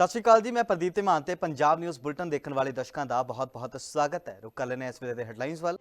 ਸਤਿ ਸ਼੍ਰੀ ਅਕਾਲ ਜੀ, ਮੈਂ ਪ੍ਰਦੀਪ ਧੀਮਾਨ ਤੇ ਪੰਜਾਬ ਨਿਊਜ਼ ਬੁਲਟਨ ਦੇਖਣ ਵਾਲੇ ਦਰਸ਼ਕਾਂ ਦਾ ਬਹੁਤ-ਬਹੁਤ ਸਵਾਗਤ ਹੈ। ਰੁਕ ਕਰ ਲੈਂਦੇ ਇਸ ਵੇਲੇ ਦੇ ਹੈਡਲਾਈਨਸ ਵੱਲ।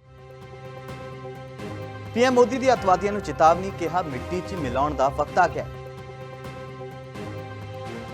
ਪੀਐਮ ਮੋਦੀ ਦੀ ਅਤਵਾਦੀਆਂ ਨੂੰ ਚੇਤਾਵਨੀ ਕਿਹਾ, ਮਿੱਟੀ 'ਚ ਮਿਲਾਉਣ ਦਾ ਵਕਤ ਆ ਗਿਆ। ਹੈ।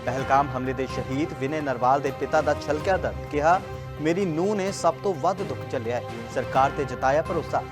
ਪਹਿਲਗਾਮ ਹਮਲੇ ਦੇ ਸ਼ਹੀਦ ਵਿਨੇ ਨਰਵਾਲ ਦੇ ਪਿਤਾ ਦਾ ਛਲਕਿਆ ਦਰਦ, ਕਿਹਾ, ਮੇਰੀ ਨੂੰਹ ਨੇ ਸਭ ਤੋਂ ਵੱਧ ਦੁੱਖ ਝੱਲਿਆ ਹੈ। ਸਰਕਾਰ ਤੇ ਜਤਾਇਆ ਭਰੋਸਾ।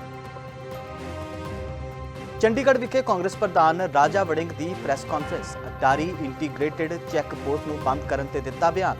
ਚੰਡੀਗੜ੍ਹ ਵਿਖੇ ਕਾਂਗਰਸ ਪ੍ਰਧਾਨ ਰਾਜਾ ਵੜਿੰਗ ਦੀ press conference, Attari integrated check post ਨੂੰ ਬੰਦ ਕਰਨ ਤੇ ਦਿੱਤਾ ਬਿਆਨ।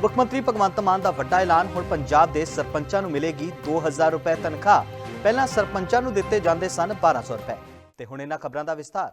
ਮੁੱਖ ਮੰਤਰੀ ਭਗਵੰਤ ਮਾਨ ਦਾ ਵੱਡਾ ਐਲਾਨ, ਹੁਣ ਪੰਜਾਬ ਦੇ ਸਰਪੰਚਾਂ ਨੂੰ ਮਿਲੇਗੀ 2000 ਰੁਪਏ ਤਨਖਾਹ। ਪਹਿਲਾਂ ਸਰਪੰਚਾਂ ਨੂੰ ਦਿੱਤੇ ਜਾਂਦੇ ਸਨ 1200 ਰੁਪਏ। ਤੇ ਹੁਣ ਇਹਨਾਂ ਖਬਰਾਂ ਦਾ ਵਿਸਤਾਰ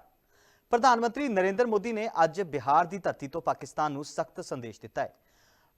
ਪ੍ਰਧਾਨ ਮੰਤਰੀ ਨਰਿੰਦਰ ਮੋਦੀ ਨੇ ਅੱਜ ਬਿਹਾਰ ਦੀ ਧਰਤੀ ਤੋਂ ਪਾਕਿਸਤਾਨ ਨੂੰ ਸਖਤ ਸੰਦੇਸ਼ ਦਿੱਤਾ ਹੈ।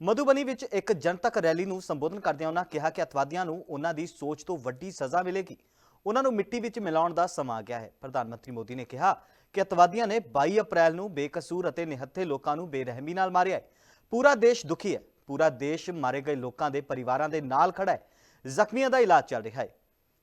ਮਧੂਬਨੀ ਵਿੱਚ ਇੱਕ ਜਨਤਕ ਰੈਲੀ ਨੂੰ ਸੰਬੋਧਨ ਕਰਦਿਆਂ ਉਹਨਾਂ ਕਿਹਾ ਕਿ ਅਤਵਾਦੀਆਂ ਨੂੰ ਉਹਨਾਂ ਦੀ ਸੋਚ ਤੋਂ ਵੱਡੀ ਸਜ਼ਾ ਮਿਲੇਗੀ। ਉਹਨਾਂ ਨੂੰ ਮਿੱਟੀ ਵਿੱਚ ਮਿਲਾਉਣ ਦਾ ਸਮਾਂ ਆ ਗਿਆ ਹੈ। ਪ੍ਰਧਾਨ ਮੰਤਰੀ ਮੋਦੀ ਨੇ ਕਿਹਾ ਕਿ ਅਤਵਾਦੀਆਂ ਨੇ 22 ਅਪ੍ਰੈਲ ਨੂੰ ਬੇਕਸੂਰ ਅਤੇ ਨਿਹੱਥੇ ਲੋਕਾਂ ਨੂੰ ਬੇਰਹਿਮੀ ਨਾਲ ਮਾਰਿਆ ਹੈ। ਪੂਰਾ ਦੇਸ਼ ਦੁਖੀ ਹੈ। ਪੂਰਾ ਦੇਸ਼ ਮਾਰੇ ਗਏ ਲੋਕਾਂ ਦੇ ਪਰਿਵਾਰਾਂ ਦੇ ਨਾਲ ਖੜਾ ਹੈ। ਜ਼ਖਮੀਆਂ ਦਾ ਇਲਾਜ ਚੱਲ ਰਿਹਾ ਹੈ।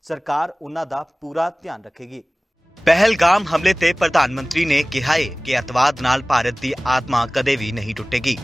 ਸਰਕਾਰ ਉਹਨਾਂ ਦਾ ਪੂਰਾ ਧਿਆਨ ਰੱਖੇਗੀ। ਪਹਿਲਗਾਮ ਹਮਲੇ ਤੇ ਪ੍ਰਧਾਨ ਮੰਤਰੀ ਨੇ ਕਿਹਾ ਹੈ ਕਿ ਅਤਵਾਦ ਨਾਲ ਭਾਰਤ ਦੀ ਆਤਮਾ ਕਦੇ ਵੀ ਨਹੀਂ ਟੁੱਟੇਗੀ।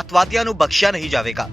ਅਤਵਾਦੀਆਂ ਨੂੰ ਬਖਸ਼ਿਆ ਨਹੀਂ ਜਾਵੇਗਾ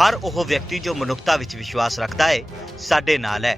ਹਰ ਉਹ ਵਿਅਕਤੀ ਜੋ ਮਨੁੱਖਤਾ ਵਿੱਚ ਵਿਸ਼ਵਾਸ ਰੱਖਦਾ ਹੈ ਸਾਡੇ ਨਾਲ ਹੈ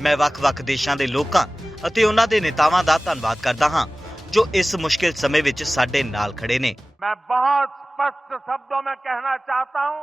ਮੈਂ ਵੱਖ-ਵੱਖ ਦੇਸ਼ਾਂ ਦੇ ਲੋਕਾਂ ਅਤੇ ਉਹਨਾਂ ਦੇ ਨੇਤਾਵਾਂ ਦਾ ਧੰਨਵਾਦ ਕਰਦਾ ਹਾਂ ਜੋ ਇਸ ਮੁਸ਼ਕਿਲ ਸਮੇਂ ਵਿੱਚ ਸਾਡੇ ਨਾਲ ਖੜੇ ਨੇ मैं बहुत स्पष्ट शब्दों में कहना चाहता हूं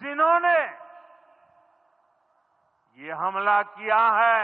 जिन्होंने ये हमला किया है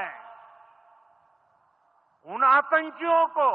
उन आतंकियों को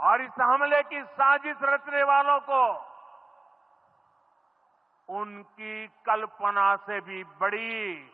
और इस हमले की साजिश रचने वालों को उनकी कल्पना से भी बड़ी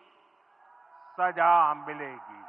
सजा मिलेगी।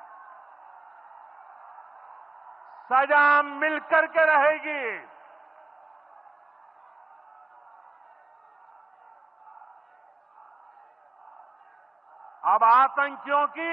सजा मिलकर के रहेगी। अब आतंकियों की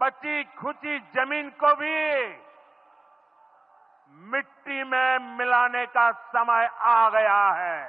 बची खुची ज़मीन को भी मिट्टी में मिलाने का समय आ गया है।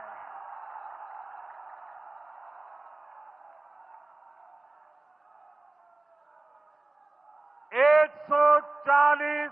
एक सौ चालीस,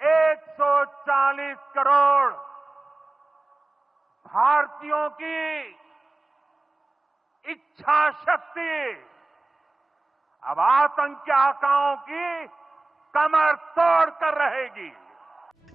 एक सौ चालीस करोड़ भारतीयों की इच्छा शक्ति, अब आतंकी आकाओं की ਕਮਰ ਤੋੜ ਕਰ ਰਹੇਗੀ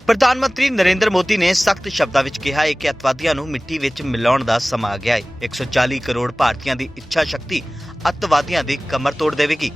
ਪ੍ਰਧਾਨ ਮੰਤਰੀ ਨਰਿੰਦਰ ਮੋਦੀ ਨੇ ਸਖਤ ਸ਼ਬਦਾਂ ਵਿੱਚ ਕਿਹਾ ਹੈ ਕਿ ਅਤਵਾਦੀਆਂ ਨੂੰ ਮਿੱਟੀ ਵਿੱਚ ਮਿਲਾਉਣ ਦਾ ਸਮਾਂ ਆ ਗਿਆ ਹੈ। 140 ਕਰੋੜ ਭਾਰਤੀਆਂ ਦੀ ਇੱਛਾ ਸ਼ਕਤੀ ਅਤਵਾਦੀਆਂ ਦੀ ਕਮਰ ਤੋੜ ਦੇਵੇਗੀ।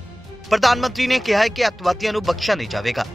ਪ੍ਰਧਾਨ ਮੰਤਰੀ ਨੇ ਕਿਹਾ ਹੈ ਕਿ ਅਤਵਾਦੀਆਂ ਨੂੰ ਬਖਸ਼ਿਆ ਨਹੀਂ ਜਾਵੇਗਾ।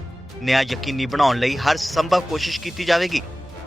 ਨਿਆਂ ਯਕੀਨੀ ਬਣਾਉਣ ਲਈ ਹਰ ਸੰਭਵ ਕੋਸ਼ਿਸ਼ ਕੀਤੀ ਜਾਵੇਗੀ।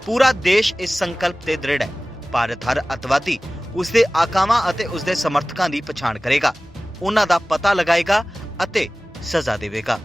ਪੂਰਾ ਦੇਸ਼ ਇਸ ਸੰਕਲਪ ਤੇ ਦ੍ਰਿੜ ਹੈ। ਭਾਰਤ ਹਰ ਅਤਵਾਦੀ ਉਸਦੇ ਆਕਾਵਾਂ ਅਤੇ ਉਸਦੇ ਸਮਰਥਕਾਂ ਦੀ ਪਛਾਣ ਕਰੇਗਾ। ਉਹਨਾਂ ਦਾ ਪਤਾ ਲਗਾਏਗਾ ਅਤੇ ਸਜ਼ਾ ਦੇਵੇਗਾ।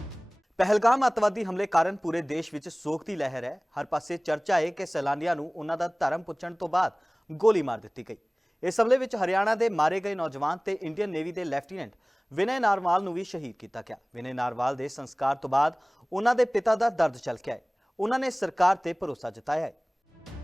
ਪਹਿਲਗਾਮ ਅਤਵਾਦੀ ਹਮਲੇ ਕਾਰਨ ਪੂਰੇ ਦੇਸ਼ ਵਿੱਚ ਸੋਗ ਦੀ ਲਹਿਰ ਹੈ। ਹਰ ਪਾਸੇ ਚਰਚਾ ਹੈ ਕਿ ਸੈਲਾਨੀਆਂ ਨੂੰ ਉਹਨਾਂ ਦਾ ਧਰਮ ਪੁੱਛਣ ਤੋਂ ਬਾਅਦ ਗੋਲੀ ਮਾਰ ਦਿੱਤੀ ਗਈ। ਇਸ ਹਮਲੇ ਵਿੱਚ ਹਰਿਆਣਾ ਦੇ ਮਾਰੇ ਗਏ ਨੌਜਵਾਨ ਤੇ ਇੰਡੀਅਨ ਨੇਵੀ ਦੇ ਲੈਫਟੀਨੈਂਟ ਵਿਨੈ ਨਾਰਵਾਲ ਨੂੰ ਵੀ ਸ਼ਹੀਦ ਕੀਤਾ ਗਿਆ। ਵਿਨੈ ਨਾਰਵਾਲ ਦੇ ਸੰਸਕਾਰ ਤੋਂ ਬਾਅਦ ਉਹਨਾਂ ਦੇ ਪਿਤਾ ਦਾ ਦਰਦ ਛਲਕਿਆ ਹੈ ਉਹਨਾਂ ਨੇ ਸਰਕਾਰ ਤੇ ਭਰੋਸਾ ਜਤਾਇਆ ਹੈ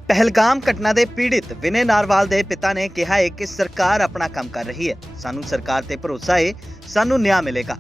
ਪਹਿਲਗਾਮ ਘਟਨਾ ਦੇ ਪੀੜਿਤ ਵਿਨੇ ਨਾਰਵਾਲ ਦੇ ਪਿਤਾ ਨੇ ਕਿਹਾ ਹੈ ਕਿ ਸਰਕਾਰ ਆਪਣਾ ਕੰਮ ਕਰ ਰਹੀ ਹੈ। ਸਾਨੂੰ ਸਰਕਾਰ ਤੇ ਭਰੋਸਾ ਹੈ ਸਾਨੂੰ ਨਿਆਂ ਮਿਲੇਗਾ।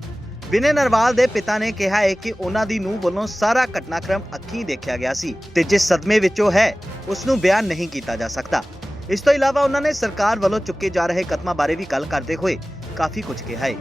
ਵਿਨੇ ਨਰਵਾਲ ਦੇ ਪਿਤਾ ਨੇ ਕਿਹਾ ਹੈ ਕਿ ਉਹਨਾਂ ਦੀ ਨੂੰਹ ਵੱਲੋਂ ਸਾਰਾ ਘਟਨਾਕ੍ਰਮ ਅੱਖੀਂ ਦੇਖਿਆ ਗਿਆ ਸੀ ਤੇ ਜਿਸ ਸਦਮੇ ਵਿੱਚ ਉਹ ਹੈ ਉਸ ਨੂੰ ਬਿਆਨ ਨਹੀਂ ਕੀਤਾ ਜਾ ਸਕਦਾ ਇਸ ਤੋਂ ਇਲਾਵਾ ਉਹਨਾਂ ਨੇ ਸਰਕਾਰ ਵੱਲੋਂ ਚੁੱਕੇ ਜਾ ਰਹੇ ਕਦਮਾਂ ਬਾਰੇ ਵੀ ਗੱਲ ਕਰਦੇ ਹੋਏ ਕਾਫੀ ਕੁਝ ਕਿਹਾ ਹੈ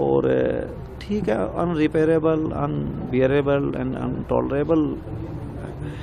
और अ, ठीक है अनरिपेयरेबल अनबियरेबल एंड अनटॉलरेबल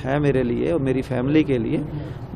है मेरे लिए और मेरी फैमिली के लिए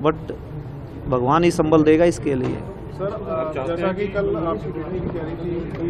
बट भगवान ही संभल देगा इसके लिए सर जैसा कि कल आपकी बेटी भी कह रही थी कि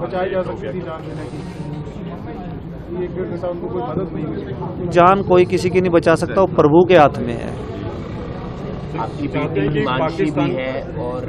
बचाई जा सकती थी जान देने की। एक डेढ़ साल उनको कोई मदद नहीं मिली। जान कोई किसी की नहीं बचा सकता वो प्रभु के हाथ में है। आपकी बेटी हिमांशी भी है और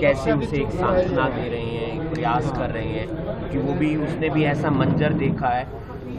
कैसे उसे एक सांत्वना दे रहे हैं प्रयास कर रहे हैं कि वो भी उसने भी ऐसा मंजर देखा है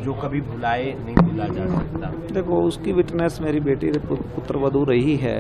जो कभी भुलाए नहीं भुला जा सकता। देखो उसकी विटनेस मेरी बेटी पुत्र वधु रही है।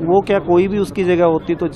वो क्या कोई भी उसकी जगह होती तो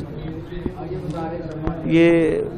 ये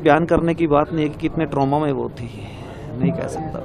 बयान करने की बात नहीं है कि कितने ट्रॉमा में वो थी। नहीं कह सकता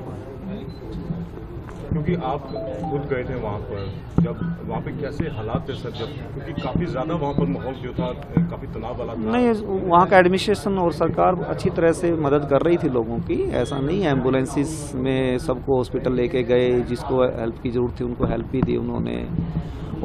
क्योंकि आप खुद गए थे वहाँ पर। जब वहाँ पे कैसे हालात थे सर? जब क्योंकि काफ़ी ज़्यादा वहाँ पर माहौल जो था, काफ़ी तनाव वाला था। नहीं वहाँ का एडमिनिस्ट्रेशन और सरकार अच्छी तरह से मदद कर रही थी लोगों की। ऐसा नहीं एम्बुलेंसेस में सबको हॉस्पिटल लेके गए, जिसको हेल्प की ज़रूरत थी उनको हेल्प भी दी उन्होंने।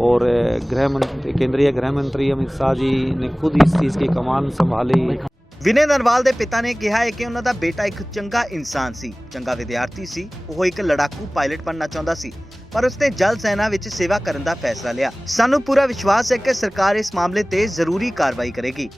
और गृह मंत्री, केंद्रीय गृह मंत्री अमित शाह जी ने खुद इस चीज़ की कमान संभाली। ਵਿਨੇ ਨਰਵਾਲ ਦੇ ਪਿਤਾ ਨੇ ਕਿਹਾ ਹੈ ਕਿ ਉਹਨਾਂ ਦਾ ਬੇਟਾ ਇੱਕ ਚੰਗਾ ਇਨਸਾਨ ਸੀ। ਚੰਗਾ ਵਿਦਿਆਰਥੀ ਸੀ। ਉਹ ਇੱਕ ਲੜਾਕੂ ਪਾਇਲਟ ਬਣਨਾ ਚਾਹੁੰਦਾ ਸੀ। ਪਰ ਉਸਨੇ ਜਲ ਸੈਨਾ ਵਿੱਚ ਸੇਵਾ ਕਰਨ ਦਾ ਫੈਸਲਾ ਲਿਆ। ਸਾਨੂੰ ਪੂਰਾ ਵਿਸ਼ਵਾਸ ਹੈ ਕਿ ਸਰਕਾਰ ਇਸ ਮਾਮਲੇ ਤੇ ਜ਼ਰੂਰੀ ਕਾਰਵਾਈ ਕਰੇਗੀ।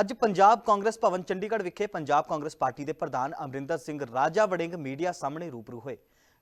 ਅੱਜ ਪੰਜਾਬ ਕਾਂਗਰਸ ਭਵਨ ਚੰਡੀਗੜ੍ਹ ਵਿਖੇ ਪੰਜਾਬ ਕਾਂਗਰਸ ਪਾਰਟੀ ਦੇ ਪ੍ਰਧਾਨ ਅਮਰਿੰਦਰ ਸਿੰਘ ਰਾਜਾ ਵੜਿੰਗ ਮੀਡੀਆ ਸਾਹਮਣੇ ਰੂਬਰੂ ਹੋਏ।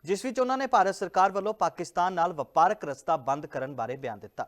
ਜਿਸ ਵਿੱਚ ਉਹਨਾਂ ਨੇ ਭਾਰਤ ਸਰਕਾਰ ਵੱਲੋਂ ਪਾਕਿਸਤਾਨ ਨਾਲ ਵਪਾਰਕ ਰਸਤਾ ਬੰਦ ਕਰਨ ਬਾਰੇ ਬਿਆਨ ਦਿੱਤਾ।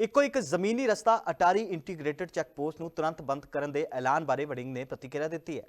ਇੱਕੋ ਇੱਕ ਜ਼ਮੀਨੀ ਰਸਤਾ ਅਟਾਰੀ ਇੰਟੀਗ੍ਰੇਟਿਡ ਚੈੱਕ ਪੋਸਟ ਨੂੰ ਤੁਰੰਤ ਬੰਦ ਕਰਨ ਦੇ ਐਲਾਨ ਬਾਰੇ ਵੜਿੰਗ ਨੇ ਪ੍ਰਤੀਕਿਰਿਆ ਦਿੱਤੀ ਹੈ।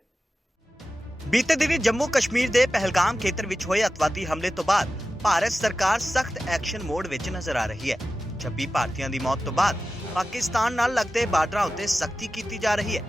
ਬੀਤੇ ਦਿਨੀ ਜੰਮੂ ਕਸ਼ਮੀਰ ਦੇ ਪਹਿਲਗਾਮ ਖੇਤਰ ਵਿੱਚ ਹੋਏ ਅਤਵਾਦੀ ਹਮਲੇ ਤੋਂ ਬਾਅਦ ਭਾਰਤ ਸਰਕਾਰ ਸਖਤ ਐਕਸ਼ਨ ਮੋਡ ਵਿੱਚ ਨਜ਼ਰ ਆ ਰਹੀ ਹੈ। 26 ਭਾਰਤੀਆਂ ਦੀ ਮੌਤ ਤੋਂ ਬਾਅਦ ਪਾਕਿਸਤਾਨ ਨਾਲ ਲੱਗਦੇ ਬਾਰਡਰਾਂ ਉੱਤੇ ਸਖਤੀ ਕੀਤੀ ਜਾ ਰਹੀ ਹੈ।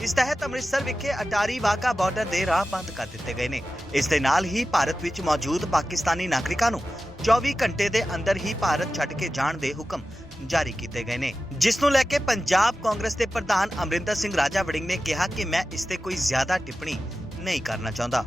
ਇਸ ਤਹਿਤ ਅੰਮ੍ਰਿਤਸਰ ਵਿਖੇ ਅਟਾਰੀ ਵਾਹਗਾ ਬਾਰਡਰ ਦੇ ਰਾਹ ਬੰਦ ਕਰ ਦਿੱਤੇ ਗਏ ਨੇ। ਇਸ ਦੇ ਨਾਲ ਹੀ ਭਾਰਤ ਵਿੱਚ ਮੌਜੂਦ ਪਾਕਿਸਤਾਨੀ ਨਾਗਰਿਕਾਂ ਨੂੰ 24 ਘੰਟੇ ਦੇ ਅੰਦਰ ਹੀ ਭਾਰਤ ਛੱਡ ਕੇ ਜਾਣ ਦੇ ਹੁਕਮ ਜਾਰੀ ਕੀਤੇ ਗਏ ਨੇ। ਜਿਸ ਨੂੰ ਲੈ ਕੇ ਪੰਜਾਬ ਕਾਂਗਰਸ ਦੇ ਪ੍ਰਧਾਨ ਅਮਰਿੰਦਰ ਸਿੰਘ ਰਾਜਾ ਵੜਿੰਗ ਨੇ ਕਿਹਾ ਕਿ ਮੈਂ ਇਸ ਤੇ ਕੋਈ ਜ਼ਿਆਦਾ ਟਿੱਪਣੀ ਨਹੀਂ ਕਰਨਾ ਚਾਹੁੰਦਾ।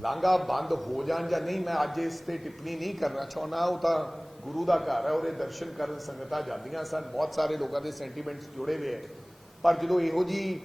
ਲਾਂਘਾ ਬੰਦ ਹੋ ਜਾਣ ਜਾਂ ਨਹੀਂ, ਮੈਂ ਅੱਜ ਇਸ ਤੇ ਟਿੱਪਣੀ ਨਹੀਂ ਕਰਨਾ ਚਾਹੁੰਦਾ। ਉਹ ਤਾਂ ਗੁਰੂ ਦਾ ਘਰ ਹੈ, ਉਹਦੇ ਦਰਸ਼ਨ ਕਰਨ ਸੰਗਤਾਂ ਜਾਂਦੀਆਂ ਸਨ। ਬਹੁਤ ਸਾਰੇ ਲੋਕਾਂ ਦੇ ਸੈਂਟੀਮੈਂਟਸ ਜੁੜੇ ਹੋਏ ਹੈ। ਪਰ ਜਦੋਂ ਇਹੋ ਜੀ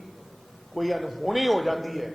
ਕੋਈ ਅਨਹੋਣੀ ਹੋ ਜਾਂਦੀ ਹੈ,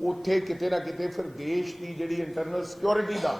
ਉੱਥੇ ਕਿਤੇ ਨਾ ਕਿਤੇ ਫਿਰ ਦੇਸ਼ ਦੀ ਜਿਹੜੀ ਇੰਟਰਨਲ ਸਿਕਿਉਰਿਟੀ ਦਾ,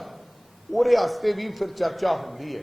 ਉਹਦੇ ਵਾਸਤੇ ਵੀ ਫਿਰ ਚਰਚਾ ਹੁੰਦੀ ਹੈ।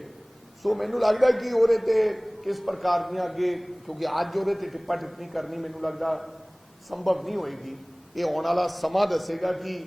ਸੋ ਮੈਨੂੰ ਲੱਗਦਾ ਕਿ ਉਹਦੇ ਤੇ ਕਿਸ ਪ੍ਰਕਾਰ ਦੀਆਂ ਅੱਗੇ, ਕਿਉਂਕਿ ਅੱਜ ਉਹਦੇ ਤੇ ਟਿੱਪਾ ਟਿੱਪਣੀ ਕਰਨੀ ਮੈਨੂੰ ਲੱਗਦਾ ਸੰਭਵ ਨਹੀਂ ਹੋਏਗੀ। ਇਹ ਆਉਣ ਵਾਲਾ ਸਮਾਂ ਦੱਸੇਗਾ ਕਿ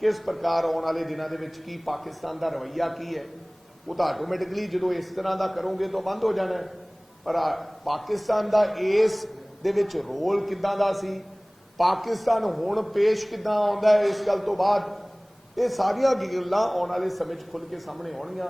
ਕਿਸ ਪ੍ਰਕਾਰ ਆਉਣ ਵਾਲੇ ਦਿਨਾਂ ਦੇ ਵਿੱਚ ਕੀ ਪਾਕਿਸਤਾਨ ਦਾ ਰਵੱਈਆ ਕੀ ਹੈ। ਉਹ ਤਾਂ ਆਟੋਮੈਟਿਕਲੀ ਜਦੋਂ ਇਸ ਤਰ੍ਹਾਂ ਦਾ ਕਰੋਗੇ ਤਾਂ ਬੰਦ ਹੋ ਜਾਣਾ ਪਰ ਪਾਕਿਸਤਾਨ ਦਾ ਇਸ ਦੇ ਵਿੱਚ ਰੋਲ ਕਿੱਦਾਂ ਦਾ ਸੀ? ਪਾਕਿਸਤਾਨ ਹੁਣ ਪੇਸ਼ ਕਿੱਦਾਂ ਆਉਂਦਾ ਹੈ ਇਸ ਗੱਲ ਤੋਂ ਬਾਅਦ? ਇਹ ਸਾਰੀਆਂ ਗੱਲਾਂ ਆਉਣ ਵਾਲੇ ਸਮੇਂ 'ਚ ਖੁੱਲ ਕੇ ਸਾਹਮਣੇ ਆਉਣਗੀਆਂ।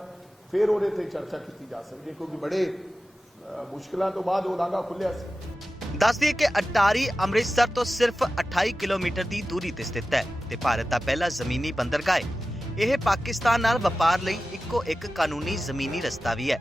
ਫਿਰ ਉਹਦੇ ਤੇ ਚਰਚਾ ਕੀਤੀ ਜਾ ਸਕਦੀ ਹੈ, ਕਿਉਂਕਿ ਬੜੇ ਮੁਸ਼ਕਲਾਂ ਤੋਂ ਬਾਅਦ ਉਹ ਲਾਂਘਾ ਖੁੱਲਿਆ ਸੀ। ਦੱਸ ਦਈਏ ਕਿ ਅਟਾਰੀ ਅੰਮ੍ਰਿਤਸਰ ਤੋਂ ਸਿਰਫ 28 ਕਿਲੋਮੀਟਰ ਦੀ ਦੂਰੀ ਤੇ ਸਥਿਤ ਹੈ ਤੇ ਭਾਰਤ ਦਾ ਪਹਿਲਾ ਜ਼ਮੀਨੀ ਬੰਦਰਗਾਹ ਹੈ। ਇਹ ਪਾਕਿਸਤਾਨ ਨਾਲ ਵਪਾਰ ਲਈ ਇੱਕੋ ਇੱਕ ਕਾਨੂੰਨੀ ਜ਼ਮੀਨੀ ਰਸਤਾ ਵੀ ਹੈ।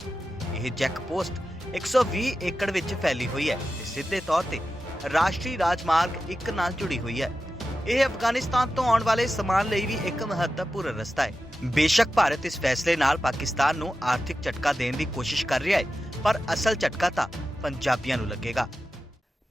ਇਹ ਚੈੱਕ ਪੋਸਟ 120 ਏਕੜ ਵਿੱਚ ਫੈਲੀ ਹੋਈ ਹੈ ਤੇ ਸਿੱਧੇ ਤੌਰ ਤੇ ਰਾਸ਼ਟਰੀ ਰਾਜਮਾਰਗ ਇੱਕ ਨਾਲ ਜੁੜੀ ਹੋਈ ਹੈ। ਇਹ ਅਫਗਾਨਿਸਤਾਨ ਤੋਂ ਆਉਣ ਵਾਲੇ ਸਮਾਨ ਲਈ ਵੀ ਇੱਕ ਮਹੱਤਵਪੂਰਨ ਰਸਤਾ ਹੈ। ਬੇਸ਼ੱਕ ਭਾਰਤ ਇਸ ਫੈਸਲੇ ਨਾਲ ਪਾਕਿਸਤਾਨ ਨੂੰ ਆਰਥਿਕ ਝਟਕਾ ਦੇਣ ਦੀ ਕੋਸ਼ਿਸ਼ ਕਰ ਰਿਹਾ ਹੈ, ਪਰ ਅਸਲ ਝਟਕਾ ਤਾਂ ਪੰਜਾਬੀਆਂ ਨੂੰ ਲੱਗੇਗਾ।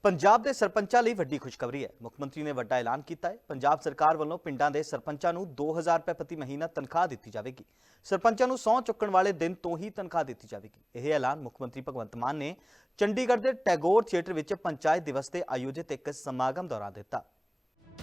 ਪੰਜਾਬ ਦੇ ਸਰਪੰਚਾਂ ਲਈ ਵੱਡੀ ਖੁਸ਼ਖਬਰੀ ਹੈ। ਮੁੱਖ ਮੰਤਰੀ ਨੇ ਵੱਡਾ ਐਲਾਨ ਕੀਤਾ ਹੈ। ਪੰਜਾਬ ਸਰਕਾਰ ਵੱਲੋਂ ਪਿੰਡਾਂ ਦੇ ਸਰਪੰਚਾਂ ਨੂੰ 2000 ਰੁਪਏ ਪ੍ਰਤੀ ਮਹੀਨਾ ਤਨਖਾਹ ਦਿੱਤੀ ਜਾਵੇਗੀ। ਸਰਪੰਚਾਂ ਨੂੰ ਸਹੁੰ ਚੁੱਕਣ ਵਾਲੇ ਦਿਨ ਤੋਂ ਹੀ ਤਨਖਾਹ ਦਿੱਤੀ ਜਾਵੇਗੀ। ਇਹ ਐਲਾਨ ਮੁੱਖ ਮੰਤਰੀ ਭਗਵੰਤ ਮਾਨ ਨੇ ਚੰਡੀਗੜ੍ਹ ਦੇ ਟੈਗੋਰ ਥੀਏਟਰ ਵਿੱਚ ਪੰਚਾਇਤ ਦਿਵਸ ਤੇ ਆਯੋਜਿਤ ਇੱਕ ਸਮਾਗਮ ਦੌਰਾਨ ਦਿੱਤਾ।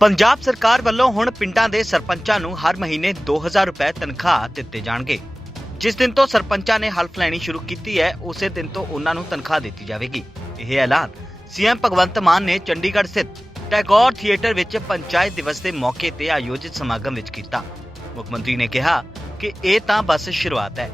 ਪੰਜਾਬ ਸਰਕਾਰ ਵੱਲੋਂ ਹੁਣ ਪਿੰਡਾਂ ਦੇ ਸਰਪੰਚਾਂ ਨੂੰ ਹਰ ਮਹੀਨੇ 2000 ਰੁਪਏ ਤਨਖਾਹ ਦਿੱਤੇ ਜਾਣਗੇ। ਜਿਸ ਦਿਨ ਤੋਂ ਸਰਪੰਚਾਂ ਨੇ ਹਲਫ ਲੈਣੀ ਸ਼ੁਰੂ ਕੀਤੀ ਹੈ, ਉਸੇ ਦਿਨ ਤੋਂ ਉਹਨਾਂ ਨੂੰ ਤਨਖਾਹ ਦਿੱਤੀ ਜਾਵੇਗੀ। ਇਹ ਐਲਾਨ ਸੀਐਮ ਭਗਵੰਤ ਮਾਨ ਨੇ ਚੰਡੀਗੜ੍ਹ ਸਥਿਤ ਟੈਗੋਰ ਥੀਏਟਰ ਵਿੱਚ ਪੰਚਾਇਤ ਦਿਵਸ ਦੇ ਮੌਕੇ ਤੇ ਆਯੋਜਿਤ ਸਮਾਗਮ ਵਿੱਚ ਕੀਤਾ। ਮੁੱਖ ਮੰਤਰੀ ਨੇ ਕਿਹਾ ਕਿ ਇਹ ਤਾਂ ਬਸ ਸ਼ੁਰੂਆਤ ਹੈ।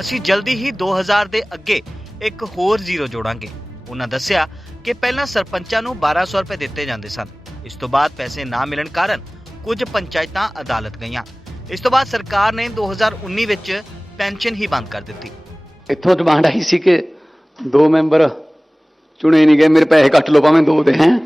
ਅਸੀਂ ਜਲਦੀ ਹੀ 2000 ਦੇ ਅੱਗੇ ਇੱਕ ਹੋਰ ਜ਼ੀਰੋ ਜੋੜਾਂਗੇ। ਉਹਨਾਂ ਦੱਸਿਆ ਕਿ ਪਹਿਲਾਂ ਸਰਪੰਚਾਂ ਨੂੰ 1200 ਰੁਪਏ ਦਿੱਤੇ ਜਾਂਦੇ ਸਨ। ਇਸ ਤੋਂ ਬਾਅਦ ਪੈਸੇ ਨਾ ਮਿਲਣ ਕਾਰਨ ਕੁਝ ਪੰਚਾਇਤਾਂ ਅਦਾਲਤ ਗਈਆਂ। ਇਸ ਤੋਂ ਬਾਅਦ ਸਰਕਾਰ ਨੇ 2019 ਵਿੱਚ ਪੈਨਸ਼ਨ ਹੀ ਬੰਦ ਕਰ ਦਿੱਤੀ। ਇੱਥੋਂ ਡਿਮਾਂਡ ਆਈ ਸੀ ਕਿ ਦੋ ਮੈਂਬਰ ਚੁਣੇ ਨਹੀਂ ਗਏ, ਮੇਰੇ ਪੈਸੇ ਕੱਟ ਲਓ ਭਾਵੇਂ ਦੋ ਦੇ, ਹੈ।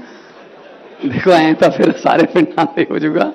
ਦੇਖੋ, ਐਂ ਤਾਂ ਫਿਰ ਸਾਰੇ ਪਿੰਡਾਂ ਤੇ ਹੋ ਜਾਊਗਾ।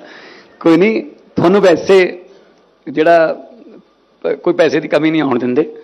ਕੋਈ ਨਹੀਂ ਤੁਹਾਨੂੰ ਵੈਸੇ ਜਿਹੜਾ ਕੋਈ ਪੈਸੇ ਦੀ ਕਮੀ ਨਹੀਂ ਆਉਣ ਦਿੰਦੇ।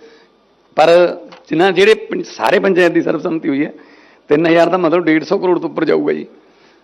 ਪਰ ਜਿਨ੍ਹਾਂ ਜਿਹੜੇ ਪਿੰਡ- ਸਾਰੇ ਪੰਚਾਇਤ ਦੀ ਸਰਬਸੰਮਤੀ ਹੋਈ ਹੈ 3000 ਦਾ ਮਤਲਬ 150 ਕਰੋੜ ਤੋਂ ਉੱਪਰ ਜਾਊਗਾ ਜੀ।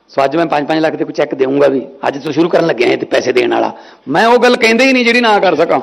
ਸੋ ਅੱਜ ਮੈਂ 5-5 ਲੱਖ ਦੇ ਕੋਈ ਚੈੱਕ ਦੇਵਾਂਗਾ ਵੀ, ਅੱਜ ਤੋਂ ਸ਼ੁਰੂ ਕਰਨ ਲੱਗਿਆ ਇਹ ਤੇ ਪੈਸੇ ਦੇਣ ਵਾਲਾ। ਮੈਂ ਉਹ ਗੱਲ ਕਹਿੰਦੇ ਹੀ ਨਹੀਂ ਜਿਹੜੀ ਨਾ ਕਰ ਸਕਾਂ।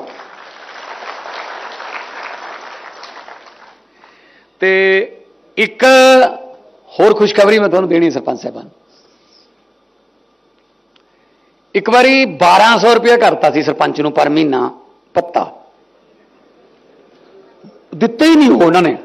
ਤੇ ਇੱਕ ਹੋਰ ਖੁਸ਼ਖਬਰੀ ਮੈਂ ਤੁਹਾਨੂੰ ਦੇਣੀ ਸਰਪੰਚ ਸਾਹਿਬਾਨ। ਇੱਕ ਵਾਰੀ 1200 ਰੁਪਏ ਕਰਤਾ ਸੀ ਸਰਪੰਚ ਨੂੰ ਪਰ ਮਹੀਨਾ ਪੱਤਾ। ਦਿੱਤੇ ਹੀ ਨਹੀਂ ਉਹਨਾਂ ਨੇ।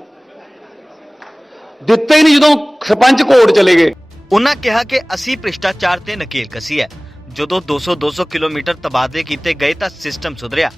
ਦਿੱਤੇ ਹੀ ਨਹੀਂ ਜਦੋਂ ਸਰਪੰਚ ਕੋਰਟ ਚਲੇ ਗਏ। ਉਹਨਾਂ ਕਿਹਾ ਕਿ ਅਸੀਂ ਭ੍ਰਿਸ਼ਟਾਚਾਰ ਤੇ ਨਕੇਲ ਕਸੀ ਹੈ। ਜਦੋਂ 200-200 ਕਿਲੋਮੀਟਰ ਤਬਾਦਲੇ ਕੀਤੇ ਗਏ ਤਾਂ ਸਿਸਟਮ ਸੁਧਰਿਆ।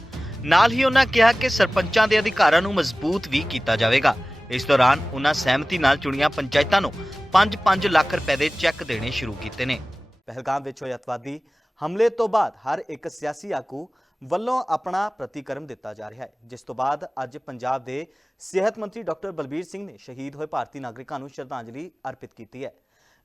ਨਾਲ ਹੀ ਉਹਨਾਂ ਕਿਹਾ ਕਿ ਸਰਪੰਚਾਂ ਦੇ ਅਧਿਕਾਰਾਂ ਨੂੰ ਮਜ਼ਬੂਤ ਵੀ ਕੀਤਾ ਜਾਵੇਗਾ। ਇਸ ਦੌਰਾਨ ਉਹਨਾਂ ਸਹਿਮਤੀ ਨਾਲ ਚੁਣੀਆਂ ਪੰਚਾਇਤਾਂ ਨੂੰ 5-5 ਲੱਖ ਰੁਪਏ ਦੇ ਚੈੱਕ ਦੇਣੇ ਸ਼ੁਰੂ ਕੀਤੇ ਨੇ। ਪਹਿਲਗਾਮ ਵਿੱਚ ਹੋਏ ਅਤਵਾਦੀ ਹਮਲੇ ਤੋਂ ਬਾਅਦ ਹਰ ਇੱਕ ਸਿਆਸੀ ਆਗੂ ਵੱਲੋਂ ਆਪਣਾ ਪ੍ਰਤੀਕਰਮ ਦਿੱਤਾ ਜਾ ਰਿਹਾ ਹੈ, ਜਿਸ ਤੋਂ ਬਾਅਦ ਅੱਜ ਪੰਜਾਬ ਦੇ ਸਿਹਤ ਮੰਤਰੀ ਡਾਕਟਰ ਬਲਬੀਰ ਸਿੰਘ ਨੇ ਸ਼ਹੀਦ ਹੋਏ ਭਾਰਤੀ ਨਾਗਰਿਕਾਂ ਨੂੰ ਸ਼ਰਧਾਂਜਲੀ ਅਰਪਿਤ ਕੀਤੀ ਹੈ।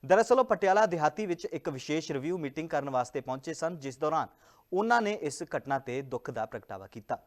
ਦਰਅਸਲ ਉਹ ਪਟਿਆਲਾ ਦਿਹਾਤੀ ਵਿੱਚ ਇੱਕ ਵਿਸ਼ੇਸ਼ ਰਿਵਿਊ ਮੀਟਿੰਗ ਕਰਨ ਵਾਸਤੇ ਪਹੁੰਚੇ ਸਨ, ਜਿਸ ਦੌਰਾਨ ਉਹਨਾਂ ਨੇ ਇਸ ਘਟਨਾ ਤੇ ਦੁੱਖ ਦਾ ਪ੍ਰਗਟਾਵਾ ਕੀਤਾ।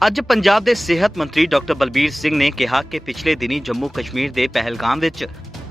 ਅੱਜ ਪੰਜਾਬ ਦੇ ਸਿਹਤ ਮੰਤਰੀ ਡਾਕਟਰ ਬਲਬੀਰ ਸਿੰਘ ਨੇ ਕਿਹਾ ਕਿ ਪਿਛਲੇ ਦਿਨੀ ਜੰਮੂ ਕਸ਼ਮੀਰ ਦੇ ਪਹਿਲਗਾਮ ਵਿੱਚ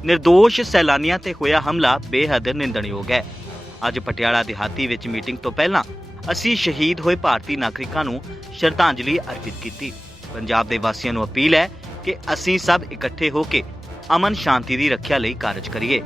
નિર્ਦੋਸ਼ ਸੈਲਾਨੀਆਂ ਤੇ ਹੋਇਆ ਹਮਲਾ ਬੇਹੱਦ ਨਿੰਦਣਯੋਗ ਹੈ। ਅੱਜ ਪਟਿਆਲਾ ਦਿਹਾਤੀ ਵਿੱਚ ਮੀਟਿੰਗ ਤੋਂ ਪਹਿਲਾਂ ਅਸੀਂ ਸ਼ਹੀਦ ਹੋਏ ਭਾਰਤੀ ਨਾਗਰਿਕਾਂ ਨੂੰ ਸ਼ਰਧਾਂਜਲੀ ਅਰਪਿਤ ਕੀਤੀ। ਪੰਜਾਬ ਦੇ ਵਾਸੀਆਂ ਨੂੰ ਅਪੀਲ ਹੈ ਕਿ ਅਸੀਂ ਸਭ ਇਕੱਠੇ ਹੋ ਕੇ ਅਮਨ ਸ਼ਾਂਤੀ ਦੀ ਰੱਖਿਆ ਲਈ ਕਾਰਜ ਕਰੀਏ।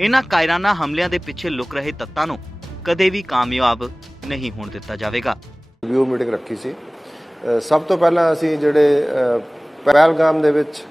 ਇਹਨਾਂ ਕਾਇਰਾਨਾ ਹਮਲਿਆਂ ਦੇ ਪਿੱਛੇ ਲੁਕ ਰਹੇ ਤੱਤਾਂ ਨੂੰ ਕਦੇ ਵੀ ਕਾਮਯਾਬ ਨਹੀਂ ਹੋਣ ਦਿੱਤਾ ਜਾਵੇਗਾ। ਰਿਵਿਊ ਮੀਟਿੰਗ ਰੱਖੀ ਸੀ। ਸਭ ਤੋਂ ਪਹਿਲਾਂ ਅਸੀਂ ਜਿਹੜੇ ਪਹਿਲਗਾਮ ਦੇ ਵਿੱਚ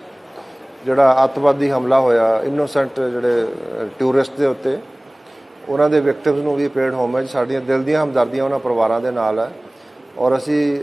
ਜਿਹੜਾ ਅੱਤਵਾਦੀ ਹਮਲਾ ਹੋਇਆ ਇਨੋਸੈਂਟ ਜਿਹੜੇ ਟੂਰਿਸਟ ਦੇ ਉੱਤੇ, ਉਹਨਾਂ ਦੇ ਵਿਕਟਿਮਸ ਨੂੰ ਵੀ ਪੇਡ ਹੋਮੇਜ ਸਾਡੀਆਂ ਦਿਲ ਦੀਆਂ ਹਮਦਰਦੀਆਂ ਉਹਨਾਂ ਪਰਿਵਾਰਾਂ ਦੇ ਨਾਲ ਹੈ। ਔਰ ਅਸੀਂ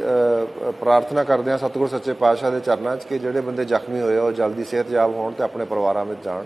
ਪ੍ਰਾਰਥਨਾ ਕਰਦੇ ਹਾਂ ਸਤਿਗੁਰ ਸੱਚੇ ਪਾਤਸ਼ਾਹ ਦੇ ਚਰਨਾਂ 'ਚ ਕਿ ਜਿਹੜੇ ਬੰਦੇ ਜ਼ਖਮੀ ਹੋਏ ਉਹ ਜਲਦੀ ਸਿਹਤਯਾਬ ਹੋਣ ਤੇ ਆਪਣੇ ਪਰਿਵਾਰਾਂ ਵਿੱਚ ਜਾਣ।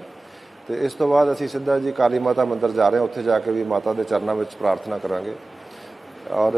ਤੇ ਇਸ ਤੋਂ ਬਾਅਦ ਅਸੀਂ ਸਿੱਧਾ ਜੀ ਕਾਲੀ ਮਾਤਾ ਮੰਦਿਰ ਜਾ ਰਹੇ ਹਾਂ, ਉੱਥੇ ਜਾ ਕੇ ਵੀ ਮਾਤਾ ਦੇ ਚਰਨਾਂ ਵਿੱਚ ਪ੍ਰਾਰਥਨਾ ਕਰਾਂਗੇ। ਔਰ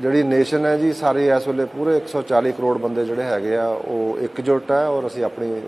ਜਿਹੜੀ ਨੇਸ਼ਨ ਹੈ ਜੀ ਸਾਰੇ ਇਸ ਵੇਲੇ ਪੂਰੇ 140 ਕਰੋੜ ਬੰਦੇ ਜਿਹੜੇ ਹੈਗੇ ਆ ਉਹ ਇਕਜੁੱਟ ਹੈ ਔਰ ਅਸੀਂ ਆਪਣੀ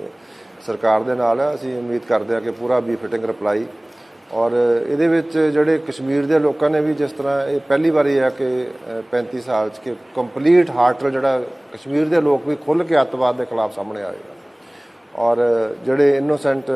ਸਰਕਾਰ ਦੇ ਨਾਲ ਹੈ ਅਸੀਂ ਉਮੀਦ ਕਰਦੇ ਹਾਂ ਕਿ ਪੂਰਾ ਵੀ ਫਿਟਿੰਗ ਰਿਪਲਾਈ ਔਰ ਇਹਦੇ ਵਿੱਚ ਜਿਹੜੇ ਕਸ਼ਮੀਰ ਦੇ ਲੋਕਾਂ ਨੇ ਵੀ ਜਿਸ ਤਰ੍ਹਾਂ ਇਹ ਪਹਿਲੀ ਵਾਰੀ ਹੈ ਕਿ ਅ, 35 ਸਾਲ ਚ ਕਿ ਕੰਪਲੀਟ ਹਾਰਟਲ ਜਿਹੜਾ ਕਸ਼ਮੀਰ ਦੇ ਲੋਕ ਵੀ ਖੁੱਲ੍ਹ ਕੇ ਅੱਤਵਾਦ ਦੇ ਖਿਲਾਫ ਸਾਹਮਣੇ ਆਏਗਾ ਔਰ ਜਿਹੜੇ ਇਨੋਸੈਂਟ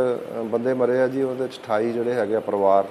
ਬੰਦੇ ਮਰੇ ਆ ਜੀ ਉਹਦੇ ਚ 28 ਜਿਹੜੇ ਹੈਗੇ ਆ ਪਰਿਵਾਰ।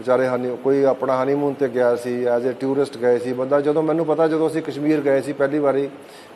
ਵਿਚਾਰੇ ਹਨੀ ਕੋਈ ਆਪਣਾ ਹਨੀਮੂਨ ਤੇ ਗਿਆ ਸੀ ਐਜ਼ ਅ ਟੂਰਿਸਟ ਗਏ ਸੀ, ਬੰਦਾ ਜਦੋਂ ਮੈਨੂੰ ਪਤਾ, ਜਦੋਂ ਅਸੀਂ ਕਸ਼ਮੀਰ ਗਏ ਸੀ ਪਹਿਲੀ ਵਾਰੀ,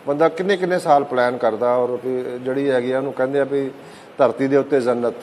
ਬੰਦਾ ਕਿੰਨੇ ਕਿੰਨੇ ਸਾਲ ਪਲਾਨ ਕਰਦਾ ਔਰ ਵੀ ਜਿਹੜੀ ਹੈਗੀ ਆ, ਉਹਨੂੰ ਕਹਿੰਦੇ ਆ ਵੀ ਧਰਤੀ ਦੇ ਉੱਤੇ ਜੰਨਤ,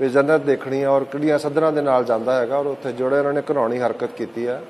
ਵੀ ਜੰਨਤ ਦੇਖਣੀ ਆ ਔਰ ਕਿਹੜੀਆਂ ਸੱਧਰਾਂ ਦੇ ਨਾਲ ਜਾਂਦਾ ਹੈਗਾ ਔਰ ਉੱਥੇ ਜਿਹੜੇ ਉਹਨਾਂ ਨੇ ਘਰਾਉਣੀ ਹਰਕਤ ਕੀਤੀ ਆ।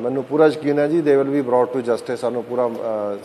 ਮੈਨੂੰ ਪੂਰਾ ਯਕੀਨ ਹੈ ਜੀ they will be brought to justice ਸਾਨੂੰ ਪੂਰਾ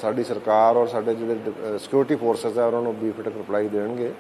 ਸਾਡੀ ਸਰਕਾਰ ਔਰ ਸਾਡੇ ਜਿਹੜੇ ਸਿਕਿਉਰਿਟੀ ਫੋਰਸਸ ਆ, ਉਹਨਾਂ ਨੂੰ ਬੀ ਫਿਟ ਰਿਪਲਾਈ ਦੇਣਗੇ।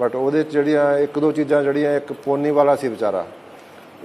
ਬਟ ਉਹਦੇ 'ਚ ਜਿਹੜੀਆਂ ਇੱਕ ਦੋ ਚੀਜ਼ਾਂ ਜਿਹੜੀਆਂ, ਇੱਕ ਪੋਨੀ ਵਾਲਾ ਸੀ ਵਿਚਾਰਾ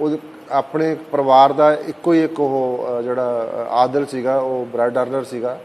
ਉਹ ਆਪਣੇ ਪਰਿਵਾਰ ਦਾ ਇੱਕੋ ਹੀ ਇੱਕ ਉਹ ਜਿਹੜਾ ਆਦਲ ਸੀਗਾ, ਉਹ ਬ੍ਰੈਡ ਅਰਨਰ ਸੀਗਾ।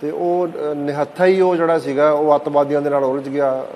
ਤੇ ਉਹ ਨਿਹੱਥਾ ਹੀ ਉਹ ਜਿਹੜਾ ਸੀਗਾ, ਉਹ ਅੱਤਵਾਦੀਆਂ ਦੇ ਨਾਲ ਉਲਝ ਗਿਆ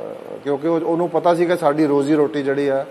ਕਿਉਂਕਿ ਉਹ- ਉਹਨੂੰ ਪਤਾ ਸੀਗਾ ਸਾਡੀ ਰੋਜ਼ੀ ਰੋਟੀ ਜਿਹੜੀ ਆ,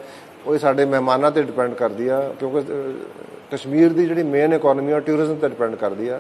ਉਹ ਸਾਡੇ ਮਹਿਮਾਨਾਂ ਤੇ ਡਿਪੈਂਡ ਕਰਦੀ ਆ, ਕਿਉਂਕਿ ਕਸ਼ਮੀਰ ਦੀ ਜਿਹੜੀ ਮੇਨ ਇਕਨੋਮੀ ਆ ਟੂਰਿਜ਼ਮ ਤੇ ਡਿਪੈਂਡ ਕਰਦੀ ਆ।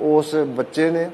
ਉਸ ਬੱਚੇ ਨੇ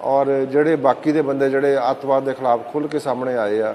ਔਰ ਜਿਹੜੇ ਬਾਕੀ ਦੇ ਬੰਦੇ ਜਿਹੜੇ ਅੱਤਵਾਦ ਦੇ ਖਿਲਾਫ ਖੁੱਲ੍ਹ ਕੇ ਸਾਹਮਣੇ ਆਏ ਆ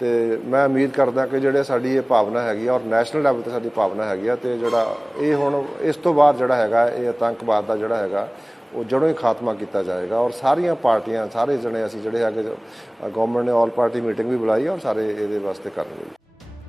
ਤੇ ਮੈਂ ਉਮੀਦ ਕਰਦਾ ਕਿ ਜਿਹੜੇ ਸਾਡੀ ਇਹ ਭਾਵਨਾ ਹੈਗੀ ਆ ਔਰ ਨੈਸ਼ਨਲ ਲੈਵਲ ਤੇ ਸਾਡੀ ਭਾਵਨਾ ਹੈਗੀ ਆ ਤੇ ਜਿਹੜਾ ਇਹ ਹੁਣ ਇਸ ਤੋਂ ਬਾਅਦ ਜਿਹੜਾ ਹੈਗਾ, ਇਹ ਆਤੰਕਵਾਦ ਦਾ ਜਿਹੜਾ ਹੈਗਾ, ਉਹ ਜੜੋਂ ਹੀ ਖਾਤਮਾ ਕੀਤਾ ਜਾਏਗਾ ਔਰ ਸਾਰੀਆਂ ਪਾਰਟੀਆਂ, ਸਾਰੇ ਜਣੇ ਅਸੀਂ ਜਿਹੜੇ ਹੈਗੇ ਗਵਰਨਮੈਂਟ ਨੇ ਆਲ ਪਾਰਟੀ ਮੀਟਿੰਗ ਵੀ ਬੁਲਾਈ ਔਰ ਸਾਰੇ ਇਹਦੇ ਵਾਸਤੇ ਕਰਨਗੇ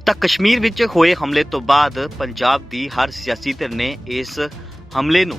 ਤਾਂ ਕਸ਼ਮੀਰ ਵਿੱਚ ਹੋਏ ਹਮਲੇ ਤੋਂ ਬਾਅਦ ਪੰਜਾਬ ਦੀ ਹਰ ਸਿਆਸੀ ਧਿਰ ਨੇ ਇਸ ਹਮਲੇ ਨੂੰ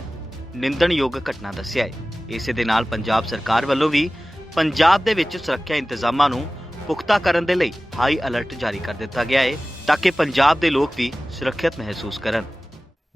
ਨਿੰਦਣਯੋਗ ਘਟਨਾ ਦੱਸਿਆ ਹੈ। ਇਸੇ ਦੇ ਨਾਲ ਪੰਜਾਬ ਸਰਕਾਰ ਵੱਲੋਂ ਵੀ ਪੰਜਾਬ ਦੇ ਵਿੱਚ ਸੁਰੱਖਿਆ ਇੰਤਜ਼ਾਮਾਂ ਨੂੰ ਪੁਖਤਾ ਕਰਨ ਦੇ ਲਈ ਹਾਈ ਅਲਰਟ ਜਾਰੀ ਕਰ ਦਿੱਤਾ ਗਿਆ ਹੈ ਤਾਂ ਕਿ ਪੰਜਾਬ ਦੇ ਲੋਕ ਵੀ ਸੁਰੱਖਿਅਤ ਮਹਿਸੂਸ ਕਰਨ।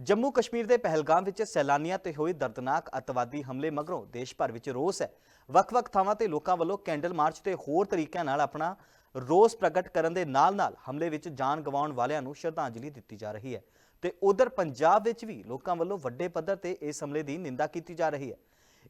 ਜੰਮੂ ਕਸ਼ਮੀਰ ਦੇ ਪਹਿਲਗਾਮ ਵਿੱਚ ਸੈਲਾਨੀਆਂ ਤੇ ਹੋਏ ਦਰਦਨਾਕ ਅਤਵਾਦੀ ਹਮਲੇ ਮਗਰੋਂ ਦੇਸ਼ ਭਰ ਵਿੱਚ ਰੋਸ ਹੈ। ਵੱਖ-ਵੱਖ ਥਾਵਾਂ ਤੇ ਲੋਕਾਂ ਵੱਲੋਂ ਕੈਂਡਲ ਮਾਰਚ ਤੇ ਹੋਰ ਤਰੀਕਿਆਂ ਨਾਲ ਆਪਣਾ ਰੋਸ ਪ੍ਰਗਟ ਕਰਨ ਦੇ ਨਾਲ-ਨਾਲ ਹਮਲੇ ਵਿੱਚ ਜਾਨ ਗਵਾਉਣ ਵਾਲਿਆਂ ਨੂੰ ਸ਼ਰਧਾਂਜਲੀ ਦਿੱਤੀ ਜਾ ਰਹੀ ਹੈ। ਤੇ ਉਧਰ ਪੰਜਾਬ ਵਿੱਚ ਵੀ ਲੋਕਾਂ ਵੱਲੋਂ ਵੱਡੇ ਪੱਧਰ ਤੇ ਇਸ ਹਮਲੇ ਦੀ ਨਿੰਦਾ ਕੀਤੀ ਜਾ ਰਹੀ ਹੈ।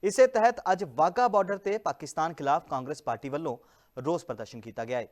ਇਸੇ ਤਹਿਤ ਅੱਜ ਵਾਗਾ ਬਾਰਡਰ ਤੇ ਪਾਕਿਸਤਾਨ ਖਿਲਾਫ ਕਾਂਗਰਸ ਪਾਰਟੀ ਵੱਲੋਂ ਰੋਸ ਪ੍ਰਦਰਸ਼ਨ ਕੀਤਾ ਗਿਆ ਹੈ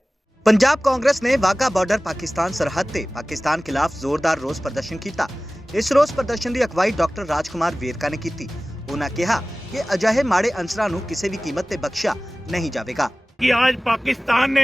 ਪੰਜਾਬ ਕਾਂਗਰਸ ਨੇ ਵਾਗਾ ਬਾਰਡਰ ਪਾਕਿਸਤਾਨ ਸਰਹੱਦ ਤੇ ਪਾਕਿਸਤਾਨ ਖਿਲਾਫ ਜ਼ੋਰਦਾਰ ਰੋਸ ਪ੍ਰਦਰਸ਼ਨ ਕੀਤਾ ਇਸ ਰੋਸ ਪ੍ਰਦਰਸ਼ਨ ਦੀ ਅਗਵਾਈ ਡਾਕਟਰ ਰਾਜਕੁਮਾਰ ਵੇਰਕਾ ਨੇ ਕੀਤੀ ਉਹਨਾਂ ਕਿਹਾ ਕਿ ਅਜਿਹੇ ਮਾੜੇ ਅੰਸਰਾਂ ਨੂੰ ਕਿਸੇ ਵੀ ਕੀਮਤ ਤੇ ਬਖਸ਼ਿਆ ਨਹੀਂ ਜਾਵੇਗਾ कि आज पाकिस्तान ने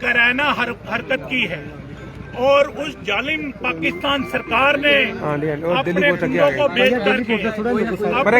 करैना हर, हरकत की है और उस जालिम पाकिस्तान सरकार ने अपने गुंडों को बेच करके अपने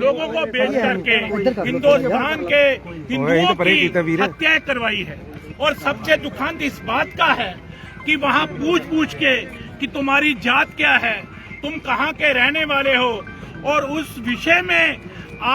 लोगों को बेच करके हिंदुस्तान के हिंदुओं की हत्याएँ करवाई है। और सबसे दुखांत इस बात का है कि वहाँ पूछ पूछ के कि तुम्हारी जात क्या है तुम कहाँ के रहने वाले हो और उस विषय में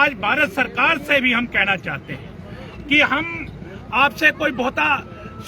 आज भारत सरकार से भी हम कहना चाहते हैं कि हम आपसे कोई बहुता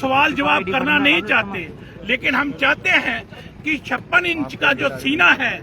सवाल जवाब करना नहीं चाहते। लेकिन हम चाहते हैं कि छप्पन इंच का जो सीना है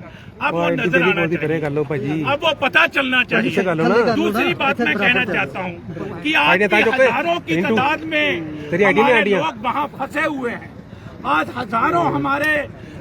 अब वो नज़र आना चाहिए। अब वो पता चलना चाहिए। दूसरी बात मैं कहना चाहता हूँ कि आज हज़ारों की तादाद में हमारे लोग वहाँ फंसे हुए हैं। आज हज़ारों हमारे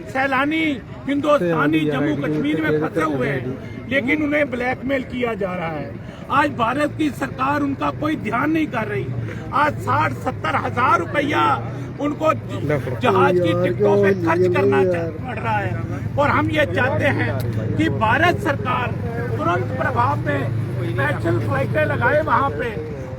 सैलानी हिंदुस्तानी जम्मू कश्मीर में फंसे हुए हैं लेकिन उन्हें ब्लैकमेल किया जा रहा है। आज भारत की सरकार उनका कोई ध्यान नहीं कर रही। आज साठ सत्तर हज़ार रुपया उनको जहाज़ की टिकटों पे खर्च करना पड़ रहा है। और हम ये चाहते हैं कि भारत सरकार तुरंत प्रभाव में स्पेशल फ्लाइटें लगाए वहाँ पे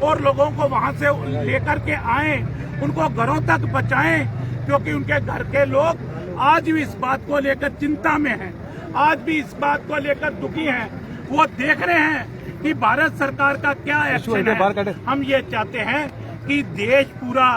और लोगों को वहाँ से लेकर के आए उनको घरों तक पहुंचाएँ क्योंकि उनके घर के लोग आज भी इस बात को लेकर चिंता में हैं आज भी इस बात को लेकर दुखी हैं वो देख रहे हैं कि भारत सरकार का क्या एक्शन है हम ये चाहते हैं कि देश पूरा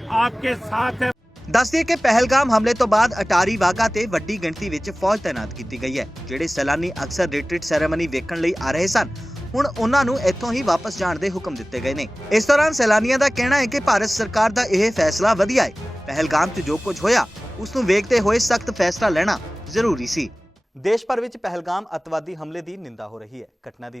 आपके साथ है ਦੱਸ ਦਈਏ ਕਿ ਪਹਿਲਗਾਮ ਹਮਲੇ ਤੋਂ ਬਾਅਦ ਅਟਾਰੀ ਵਾਗਾ ਤੇ ਵੱਡੀ ਗਿਣਤੀ ਵਿੱਚ ਫੌਜ ਤਾਇਨਾਤ ਕੀਤੀ ਗਈ ਹੈ ਜਿਹੜੇ ਸੈਲਾਨੀ ਅਕਸਰ ਰਿਟਰੀਟ ਸੈਰੇਮਨੀ ਵੇਖਣ ਲਈ ਆ ਰਹੇ ਸਨ ਹੁਣ ਉਹਨਾਂ ਨੂੰ ਇੱਥੋਂ ਹੀ ਵਾਪਸ ਜਾਣ ਦੇ ਹੁਕਮ ਦਿੱਤੇ ਗਏ ਨੇ ਇਸ ਦੌਰਾਨ ਸੈਲਾਨੀਆਂ ਦਾ ਕਹਿਣਾ ਹੈ ਕਿ ਭਾਰਤ ਸਰਕਾਰ ਦਾ ਇਹ ਫੈਸਲਾ ਵਧੀਆ ਹੈ ਪਹਿਲਗਾਮ 'ਚ ਜੋ ਕੁਝ ਹੋਇਆ ਉਸ ਨੂੰ ਵੇਖਦੇ ਹੋਏ ਸਖਤ ਫੈਸਲਾ ਲੈਣਾ ਜ਼ਰੂਰੀ ਸੀ। ਦੇਸ਼ ਭਰ ਵਿੱਚ ਪਹਿਲਗਾਮ ਅਤਵਾਦੀ ਹਮਲੇ ਦੀ ਨਿੰਦਾ ਹੋ ਰਹੀ ਹੈ। ਘਟਨਾ ਦੀ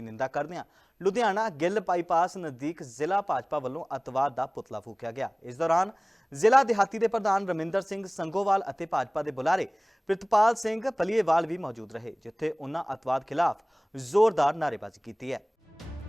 ਨਿੰਦਾ ਕਰਦਿਆਂ ਲੁਧਿਆਣਾ ਗਿੱਲ ਬਾਈਪਾਸ ਨਜ਼ਦੀਕ ਜ਼ਿਲ੍ਹਾ ਭਾਜਪਾ ਵੱਲੋਂ ਅਤਵਾਦ ਦਾ ਪੁਤਲਾ ਫੂਕਿਆ ਗਿਆ। ਇਸ ਦੌਰਾਨ ਜ਼ਿਲ੍ਹਾ ਦਿਹਾਤੀ ਦੇ ਪ੍ਰਧਾਨ ਰਮਿੰਦਰ ਸਿੰਘ ਸੰਗੋਵਾਲ ਅਤੇ ਭਾਜਪਾ ਦੇ ਬੁਲਾਰੇ ਪ੍ਰਿਤਪਾਲ ਸਿੰਘ ਪਲੀਏਵਾਲ ਵੀ ਮੌਜੂਦ ਰਹੇ ਜਿੱਥੇ ਉਹਨਾਂ ਅਤਵਾਦ ਖਿਲਾਫ ਜ਼ੋਰਦਾਰ ਨਾਅਰੇਬਾਜ਼ੀ ਕੀਤੀ ਹੈ।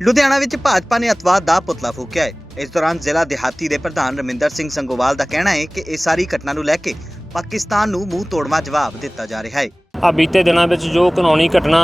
ਲੁਧਿਆਣਾ ਵਿੱਚ ਭਾਜਪਾ ਨੇ ਅਤਵਾਦ ਦਾ ਪੁਤਲਾ ਫੂਕਿਆ ਹੈ। ਇਸ ਦੌਰਾਨ ਜ਼ਿਲ੍ਹਾ ਦਿਹਾਤੀ ਦੇ ਪ੍ਰਧਾਨ ਰਮਿੰਦਰ ਸਿੰਘ ਸੰਗੋਵਾਲ ਦਾ ਕਹਿਣਾ ਹੈ ਕਿ ਇਹ ਸਾਰੀ ਘਟਨਾ ਨੂੰ ਲੈ ਕੇ ਪਾਕਿਸਤਾਨ ਨੂੰ ਮੂੰਹ ਤੋੜਵਾ ਜਵਾਬ ਦਿੱਤਾ ਜਾ ਰਿਹਾ ਹੈ। ਆ ਬੀਤੇ ਦਿਨਾਂ ਵਿੱਚ ਜੋ ਕਾਨੂੰਨੀ ਘਟਨਾ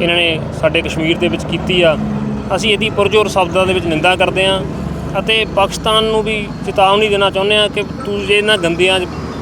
ਇਹਨਾਂ ਨੇ ਸਾਡੇ ਕਸ਼ਮੀਰ ਦੇ ਵਿੱਚ ਕੀਤੀ ਆ, ਅਸੀਂ ਇਹਦੀ ਪੁਰਜੋਰ ਸ਼ਬਦਾਂ ਦੇ ਵਿੱਚ ਨਿੰਦਾ ਕਰਦੇ ਹਾਂ ਅਤੇ ਪਾਕਿਸਤਾਨ ਨੂੰ ਵੀ ਚੇਤਾਵਨੀ ਦੇਣਾ ਚਾਹੁੰਦੇ ਹਾਂ ਕਿ ਤੂੰ ਜੇ ਇਹਨਾਂ ਗੰਦੀਆਂ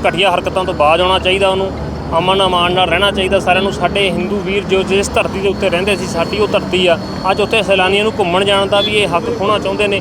ਘਟੀਆ ਹਰਕਤਾਂ ਤੋਂ ਬਾਜ਼ ਆਉਣਾ ਚਾਹੀਦਾ, ਉਹਨੂੰ ਅਮਨ ਅਮਾਨ ਨਾਲ ਰਹਿਣਾ ਚਾਹੀਦਾ, ਸਾਰਿਆਂ ਨੂੰ ਸਾਡੇ ਹਿੰਦੂ ਵੀਰ ਜੋ ਜਿਸ ਧਰਤੀ ਦੇ ਉੱਤੇ ਰਹਿੰਦੇ ਸੀ, ਸਾਡੀ ਉਹ ਧਰਤੀ ਆ। ਅੱਜ ਉੱਥੇ ਸੈਲਾਨੀਆਂ ਨੂੰ ਘੁੰਮਣ ਜਾਣ ਦਾ ਵੀ ਇਹ ਹੱਕ ਖੋਣਾ ਚਾਹੁੰਦੇ ਨੇ।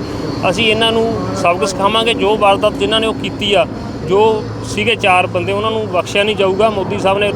ਅਸੀਂ ਇਹਨਾਂ ਨੂੰ ਸਬਕ ਸਿਖਾਵਾਂਗੇ, ਜੋ ਵਾਰਦਾਤ ਜਿਨ੍ਹਾਂ ਨੇ ਉਹ ਕੀਤੀ ਆ ਜੋ ਸੀਗੇ ਚਾਰ ਬੰਦੇ ਉਹਨਾਂ ਨੂੰ ਬਖਸ਼ਿਆ ਨਹੀਂ ਜਾਊਗਾ। ਮੋਦੀ ਸਾਹਿਬ ਨੇ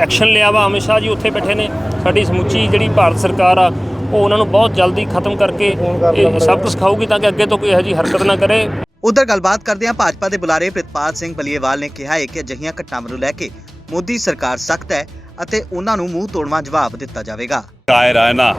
ਐਕਸ਼ਨ ਲਿਆ ਵਾ ਅਮਿਤ ਸ਼ਾਹ ਜੀ ਉੱਥੇ ਬੈਠੇ ਨੇ। ਸਾਡੀ ਸਮੁੱਚੀ ਜਿਹੜੀ ਭਾਰਤ ਸਰਕਾਰ ਆ ਉਹ ਉਹਨਾਂ ਨੂੰ ਬਹੁਤ ਜਲਦੀ ਖਤਮ ਕਰਕੇ ਇਹ ਸਬਕ ਸਿਖਾਊਗੀ ਤਾਂ ਕਿ ਅੱਗੇ ਤੋਂ ਕੋਈ ਇਹੋ ਜਿਹੀ ਹਰਕਤ ਨਾ ਕਰੇ। ਉਧਰ ਗੱਲਬਾਤ ਕਰਦਿਆਂ ਭਾਜਪਾ ਦੇ ਬੁਲਾਰੇ ਪ੍ਰਿਤਪਾਲ ਸਿੰਘ ਬਲੀਏਵਾਲ ਨੇ ਕਿਹਾ ਹੈ ਕਿ ਅਜਿਹੀਆਂ ਘਟਨਾਵਾਂ ਨੂੰ ਲੈ ਕੇ ਮੋਦੀ ਸਰਕਾਰ ਸਖਤ ਹੈ ਅਤੇ ਉਹਨਾਂ ਨੂੰ ਮੂੰਹ ਤੋੜਵਾ ਜਵਾਬ ਦਿੱਤਾ ਜਾਵੇਗਾ। ਕਾਇਰਾਨਾ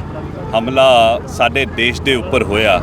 ਹਮਲਾ ਸਾਡੇ ਦੇਸ਼ ਦੇ ਉੱਪਰ ਹੋਇਆ।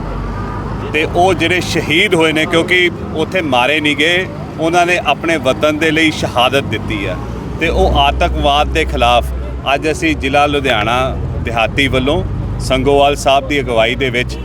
ਤੇ ਉਹ ਜਿਹੜੇ ਸ਼ਹੀਦ ਹੋਏ ਨੇ, ਕਿਉਂਕਿ ਉੱਥੇ ਮਾਰੇ ਨਹੀਂ ਗਏ, ਉਹਨਾਂ ਨੇ ਆਪਣੇ ਵਤਨ ਦੇ ਲਈ ਸ਼ਹਾਦਤ ਦਿੱਤੀ ਆ। ਤੇ ਉਹ ਆਤੰਕਵਾਦ ਦੇ ਖਿਲਾਫ ਅੱਜ ਅਸੀਂ ਜ਼ਿਲ੍ਹਾ ਲੁਧਿਆਣਾ ਦਿਹਾਤੀ ਵੱਲੋਂ ਸੰਗੋਵਾਲ ਸਾਹਿਬ ਦੀ ਅਗਵਾਈ ਦੇ ਵਿੱਚ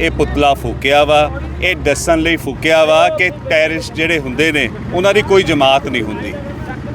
ਇਹ ਪੁਤਲਾ ਫੂਕਿਆ ਵਾ। ਇਹ ਦੱਸਣ ਲਈ ਫੂਕਿਆ ਵਾ ਕਿ ਟੈਰਰਿਸਟ ਜਿਹੜੇ ਹੁੰਦੇ ਨੇ, ਉਹਨਾਂ ਦੀ ਕੋਈ ਜਮਾਤ ਨਹੀਂ ਹੁੰਦੀ।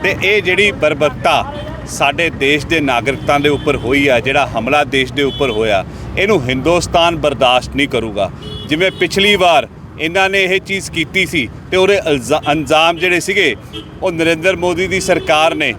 ਤੇ ਇਹ ਜਿਹੜੀ ਬਰਬਰਤਾ ਸਾਡੇ ਦੇਸ਼ ਦੇ ਨਾਗਰਿਕਤਾ ਦੇ ਉੱਪਰ ਹੋਈ ਆ, ਜਿਹੜਾ ਹਮਲਾ ਦੇਸ਼ ਦੇ ਉੱਪਰ ਹੋਇਆ, ਇਹਨੂੰ ਹਿੰਦੁਸਤਾਨ ਬਰਦਾਸ਼ਤ ਨਹੀਂ ਕਰੂਗਾ। ਜਿਵੇਂ ਪਿਛਲੀ ਵਾਰ ਇਹਨਾਂ ਨੇ ਇਹ ਚੀਜ਼ ਕੀਤੀ ਸੀ ਤੇ ਉਹਦੇ ਇਲਜ਼ਾ- ਅੰਜਾਮ ਜਿਹੜੇ ਸੀਗੇ, ਉਹ ਨਰਿੰਦਰ ਮੋਦੀ ਦੀ ਸਰਕਾਰ ਨੇ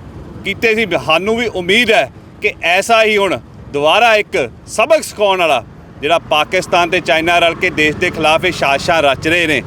ਕੀਤੇ ਸੀ। ਸਾਨੂੰ ਵੀ ਉਮੀਦ ਹੈ ਕਿ ਐਸਾ ਹੀ ਹੁਣ ਦੁਬਾਰਾ ਇੱਕ ਸਬਕ ਸਿਖਾਉਣ ਵਾਲਾ, ਜਿਹੜਾ ਪਾਕਿਸਤਾਨ ਤੇ ਚਾਈਨਾ ਰਲ ਕੇ ਦੇਸ਼ ਦੇ ਖਿਲਾਫ ਇਹ ਸਾਜ਼ਿਸ਼ਾਂ ਰਚ ਰਹੇ ਨੇ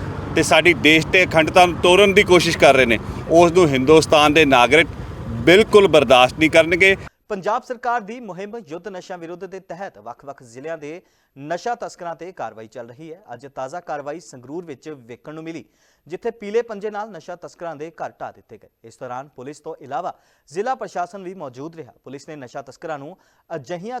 ਤੇ ਸਾਡੀ ਦੇਸ਼ ਤੇ ਅਖੰਡਤਾ ਨੂੰ ਤੋੜਨ ਦੀ ਕੋਸ਼ਿਸ਼ ਕਰ ਰਹੇ ਨੇ, ਉਸ ਨੂੰ ਹਿੰਦੁਸਤਾਨ ਦੇ ਨਾਗਰਿਕ ਬਿਲਕੁਲ ਬਰਦਾਸ਼ਤ ਨਹੀਂ ਕਰਨਗੇ। ਪੰਜਾਬ ਸਰਕਾਰ ਦੀ ਮੁਹਿੰਮ ਯੁੱਧ ਨਸ਼ਾ ਵਿਰੁੱਧ ਦੇ ਤਹਿਤ ਵੱਖ-ਵੱਖ ਜ਼ਿਲ੍ਹਿਆਂ ਦੇ ਨਸ਼ਾ ਤਸਕਰਾਂ ਤੇ ਕਾਰਵਾਈ ਚੱਲ ਰਹੀ ਹੈ। ਅੱਜ ਤਾਜ਼ਾ ਕਾਰਵਾਈ ਸੰਗਰੂਰ ਵਿੱਚ ਵੇਖਣ ਨੂੰ ਮਿਲੀ, ਜਿੱਥੇ ਪੀਲੇ ਪੰਜੇ ਨਾਲ ਨਸ਼ਾ ਤਸਕਰਾਂ ਦੇ ਘਰ ਢਾਹ ਦਿੱਤੇ ਗਏ। ਇਸ ਦੌਰਾਨ ਪੁਲਿਸ ਤੋਂ ਇਲਾਵਾ ਜ਼ਿਲ੍ਹਾ ਪ੍ਰਸ਼ਾਸਨ ਵੀ ਮੌਜੂਦ ਰਿਹਾ। ਪੁਲਿਸ ਨੇ ਨਸ਼ਾ ਤਸਕਰਾਂ ਨੂੰ ਅਜਿਹੀਆਂ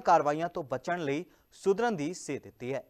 ਕਾਰਵਾਈਆਂ ਤੋਂ ਬਚਣ ਲਈ ਸੁਧਰਨ ਦੀ ਸੇਧ ਦਿੱਤੀ ਹੈ।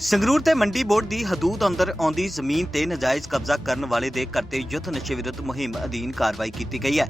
ਸੰਗਰੂਰ ਤੇ ਮੰਡੀ ਬੋਰਡ ਦੀ ਹਦੂਦ ਅੰਦਰ ਆਉਂਦੀ ਜ਼ਮੀਨ ਤੇ ਨਜਾਇਜ਼ ਕਬਜ਼ਾ ਕਰਨ ਵਾਲੇ ਦੇ ਘਰ ਤੇ ਯੁੱਧ ਨਸ਼ੇ ਵਿਰੁੱਧ ਮੁਹਿੰਮ ਅਧੀਨ ਕਾਰਵਾਈ ਕੀਤੀ ਗਈ ਹੈ।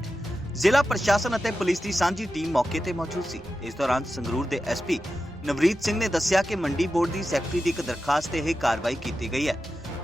ਜ਼ਿਲ੍ਹਾ ਪ੍ਰਸ਼ਾਸਨ ਅਤੇ ਪੁਲਿਸ ਦੀ ਸਾਂਝੀ ਟੀਮ ਮੌਕੇ ਤੇ ਮੌਜੂਦ ਸੀ। ਇਸ ਦੌਰਾਨ ਸੰਗਰੂਰ ਦੇ ਐਸਪੀ ਨਵਰੀਤ ਸਿੰਘ ਨੇ ਦੱਸਿਆ ਕਿ ਮੰਡੀ ਬੋਰਡ ਦੀ ਸੈਕਟਰੀ ਦੀ ਇੱਕ ਦਰਖਾਸਤ ਤੇ ਇਹ ਕਾਰਵਾਈ ਕੀਤੀ ਗਈ ਹੈ।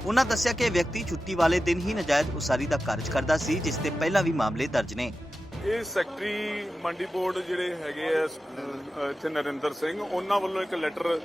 ਉਹਨਾਂ ਦੱਸਿਆ ਕਿ ਇਹ ਵਿਅਕਤੀ ਛੁੱਟੀ ਵਾਲੇ ਦਿਨ ਹੀ ਨਜਾਇਜ਼ ਉਸਾਰੀ ਦਾ ਕਾਰਜ ਕਰਦਾ ਸੀ, ਜਿਸ ਤੇ ਪਹਿਲਾਂ ਵੀ ਮਾਮਲੇ ਦਰਜ ਨੇ। ਇਹ ਸੈਕਟਰੀ ਮੰਡੀ ਬੋਰਡ ਜਿਹੜੇ ਹੈਗੇ ਆ ਇੱਥੇ ਨਰਿੰਦਰ ਸਿੰਘ, ਉਹਨਾਂ ਵੱਲੋਂ ਇੱਕ ਲੈਟਰ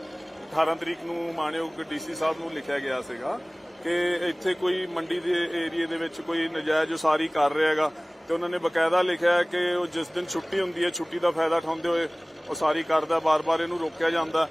18 ਤਰੀਕ ਨੂੰ ਮਾਨਯੋਗ ਡੀਸੀ ਸਾਹਿਬ ਨੂੰ ਲਿਖਿਆ ਗਿਆ ਸੀਗਾ ਕਿ ਇੱਥੇ ਕੋਈ ਮੰਡੀ ਦੇ ਏਰੀਏ ਦੇ ਵਿੱਚ ਕੋਈ ਨਜਾਇਜ਼ ਉਸਾਰੀ ਕਰ ਰਿਹਾ ਹੈਗਾ। ਤੇ ਉਹਨਾਂ ਨੇ ਬਕਾਇਦਾ ਲਿਖਿਆ ਕਿ ਉਹ ਜਿਸ ਦਿਨ ਛੁੱਟੀ ਹੁੰਦੀ ਹੈ, ਛੁੱਟੀ ਦਾ ਫਾਇਦਾ ਉਠਾਉਂਦੇ ਹੋਏ ਉਸਾਰੀ ਕਰਦਾ, ਬਾਰ-ਬਾਰ ਇਹਨੂੰ ਰੋਕਿਆ ਜਾਂਦਾ।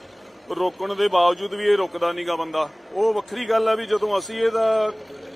ਰੋਕਣ ਦੇ ਬਾਵਜੂਦ ਵੀ ਇਹ ਰੁਕਦਾ ਨਹੀਂਗਾ ਬੰਦਾ। ਉਹ ਵੱਖਰੀ ਗੱਲ ਹੈ ਵੀ ਜਦੋਂ ਅਸੀਂ ਇਹਦਾ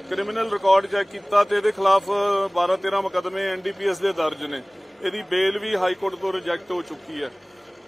ਕ੍ਰਿਮੀਨਲ ਰਿਕਾਰਡ ਚੈੱਕ ਕੀਤਾ ਤੇ ਇਹਦੇ ਖਿਲਾਫ 12 13 ਮੁਕਦਮੇ ਐਨਡੀਪੀਐਸ ਦੇ ਦਰਜ ਨੇ। ਇਹਦੀ ਬੇਲ ਵੀ ਹਾਈ ਕੋਰਟ ਤੋਂ ਰਿਜੈਕਟ ਹੋ ਚੁੱਕੀ ਹੈ।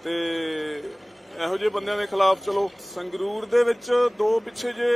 ਤੇ ਇਹੋ ਜਿਹੇ ਬੰਦਿਆਂ ਦੇ ਖਿਲਾਫ ਚਲੋ, ਸੰਗਰੂਰ ਦੇ ਵਿੱਚ ਦੋ ਪਿੱਛੇ ਜੇ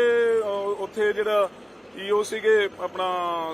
ਉੱਥੇ ਜਿਹੜਾ ਈਓ ਸੀਗੇ ਆਪਣਾ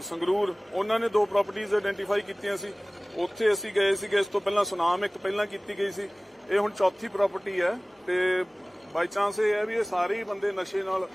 ਸੰਗਰੂਰ। ਉਹਨਾਂ ਨੇ ਦੋ ਪ੍ਰਾਪਰਟੀਆਂ ਆਇਡੈਂਟੀਫਾਈ ਕੀਤੀਆਂ ਸੀ। ਉੱਥੇ ਅਸੀਂ ਗਏ ਸੀਗੇ, ਇਸ ਤੋਂ ਪਹਿਲਾਂ ਸੁਨਾਮ ਇੱਕ ਪਹਿਲਾਂ ਕੀਤੀ ਗਈ ਸੀ। ਇਹ ਹੁਣ ਚੌਥੀ ਪ੍ਰਾਪਰਟੀ ਹੈ ਤੇ ਬਾਈ ਚਾਂਸ ਇਹ ਹੈ ਵੀ ਇਹ ਸਾਰੇ ਹੀ ਬੰਦੇ ਨਸ਼ੇ ਨਾਲ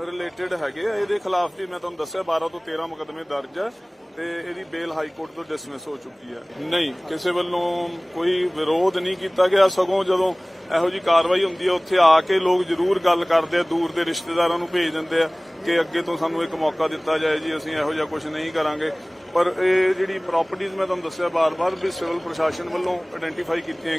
ਰਿਲੇਟਡ ਹੈਗੇ ਆ। ਇਹਦੇ ਖਿਲਾਫ ਵੀ ਮੈਂ ਤੁਹਾਨੂੰ ਦੱਸਿਆ 12 ਤੋਂ 13 ਮੁਕਦਮੇ ਦਰਜ ਹੈ ਤੇ ਇਹਦੀ ਬੇਲ ਹਾਈ ਕੋਰਟ ਤੋਂ ਡਿਸਮਿਸ ਹੋ ਚੁੱਕੀ ਹੈ। ਨਹੀਂ, ਕਿਸੇ ਵੱਲੋਂ ਕੋਈ ਵਿਰੋਧ ਨਹੀਂ ਕੀਤਾ ਗਿਆ। ਸਗੋਂ ਜਦੋਂ ਇਹੋ ਜੀ ਕਾਰਵਾਈ ਹੁੰਦੀ ਹੈ, ਉੱਥੇ ਆ ਕੇ ਲੋਕ ਜ਼ਰੂਰ ਗੱਲ ਕਰਦੇ ਆ, ਦੂਰ ਦੇ ਰਿਸ਼ਤੇਦਾਰਾਂ ਨੂੰ ਭੇਜ ਦਿੰਦੇ ਆ। ਕਿ ਅੱਗੇ ਤੋਂ ਸਾਨੂੰ ਇੱਕ ਮੌਕਾ ਦਿੱਤਾ ਜਾਏ ਜੀ ਅਸੀਂ ਇਹੋ ਜਿਹਾ ਕੁਝ ਨਹੀਂ ਕਰਾਂਗੇ। ਪਰ ਇਹ ਜਿਹੜੀ ਪ੍ਰਾਪਰਟੀਆਂ ਮੈਂ ਤੁਹਾਨੂੰ ਦੱਸਿਆ ਬਾਰ-ਬਾਰ ਵੀ ਸਿਵਲ ਪ੍ਰਸ਼ਾਸਨ ਵੱਲੋਂ ਆਇਡੈਂਟੀਫਾਈ ਕੀਤੀਆਂ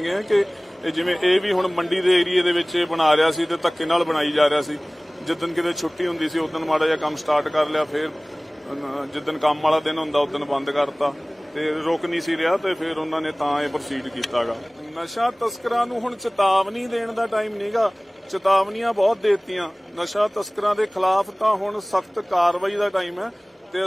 ਗਈਆਂ ਕਿ ਜਿਵੇਂ ਇਹ ਵੀ ਹੁਣ ਮੰਡੀ ਦੇ ਏਰੀਏ ਦੇ ਵਿੱਚ ਬਣਾ ਰਿਹਾ ਸੀ ਤੇ ਧੱਕੇ ਨਾਲ ਬਣਾਈ ਜਾ ਰਿਹਾ ਸੀ। ਜਿੱਦਨ ਕਿਤੇ ਛੁੱਟੀ ਹੁੰਦੀ ਸੀ ਉਦੋਂ ਮਾੜਾ ਜਿਹਾ ਕੰਮ ਸਟਾਰਟ ਕਰ ਲਿਆ ਫਿਰ ਅਹ, ਜਿੱਦਨ ਕੰਮ ਵਾਲਾ ਦਿਨ ਹੁੰਦਾ ਉਦੋਂ ਬੰਦ ਕਰਤਾ ਤੇ ਰੁਕ ਨਹੀਂ ਸੀ ਰਿਹਾ ਤੇ ਫਿਰ ਉਹਨਾਂ ਨੇ ਤਾਂ ਇਹ ਪ੍ਰੋਸੀਡ ਕੀਤਾਗਾ। ਨਸ਼ਾ ਤਸਕਰਾਂ ਨੂੰ ਹੁਣ ਚੇਤਾਵਨੀ ਦੇਣ ਦਾ ਟਾਈਮ ਨਹੀਂਗਾ ਚੇਤਾਵਨੀਆਂ ਬਹੁਤ ਦੇਤੀਆਂ। ਨਸ਼ਾ ਤਸਕਰਾਂ ਦੇ ਖਿਲਾਫ ਤਾਂ ਹੁਣ ਸਖਤ ਕਾਰਵਾਈ ਦਾ ਟਾਈਮ ਹੈ ਤੇ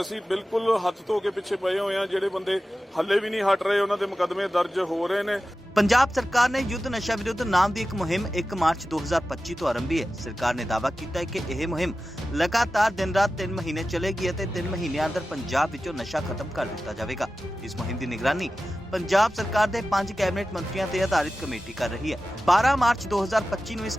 ਅਸੀਂ ਬਿਲਕੁਲ ਹੱਥ ਧੋ ਕੇ ਪਿੱਛੇ ਪਏ ਹੋਏ ਆ ਜਿਹੜੇ ਬੰਦੇ ਹੱਲੇ ਵੀ ਨਹੀਂ ਹਟ ਰਹੇ, ਉਹਨਾਂ ਦੇ ਮੁਕੱਦਮੇ ਦਰਜ ਹੋ ਰਹੇ ਨੇ। ਪੰਜਾਬ ਸਰਕਾਰ ਨੇ ਯੁੱਧ ਨਸ਼ਾ ਵਿਰੁੱਧ ਨਾਮ ਦੀ ਇੱਕ ਮੁਹਿੰਮ 1 ਮਾਰਚ 2025 ਤੋਂ ਆਰੰਭੀ ਹੈ। ਸਰਕਾਰ ਨੇ ਦਾਅਵਾ ਕੀਤਾ ਹੈ ਕਿ ਇਹ ਮੁਹਿੰਮ ਲਗਾਤਾਰ ਦਿਨ-ਰਾਤ 3 ਮਹੀਨੇ ਚੱਲੇਗੀ ਅਤੇ 3 ਮਹੀਨਿਆਂ ਅੰਦਰ ਪੰਜਾਬ ਵਿੱਚੋਂ ਨਸ਼ਾ ਖਤਮ ਕਰ ਦਿੱਤਾ ਜਾਵੇਗਾ। ਇਸ ਮੁਹਿੰਮ ਦੀ ਨਿਗਰਾਨੀ ਪੰਜਾਬ ਸਰਕਾਰ ਦੇ ਪੰਜ ਕੈਬਨਿਟ ਮੰਤਰੀਆਂ ਤੇ ਆਧਾਰਿਤ ਕਮੇਟੀ ਕਰ ਰਹੀ ਹੈ। 12 ਮਾਰਚ 2025 ਨੂੰ ਇਸ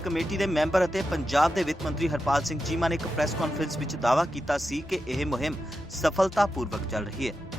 ਕਮੇਟੀ ਦੇ ਮੈਂਬਰ ਅਤੇ ਪੰਜਾਬ ਦੇ ਵਿੱਤ ਮੰਤਰੀ ਹਰਪਾਲ ਸਿੰਘ ਚੀਮਾ ਨੇ ਇੱਕ ਪ੍ਰੈਸ ਕਾਨਫਰੰਸ ਵਿੱਚ ਦਾਅਵਾ ਕੀਤਾ ਸੀ ਕਿ ਇਹ ਮੁਹਿੰਮ ਸਫਲਤਾਪੂਰਵਕ ਚੱਲ ਰਹੀ ਹੈ।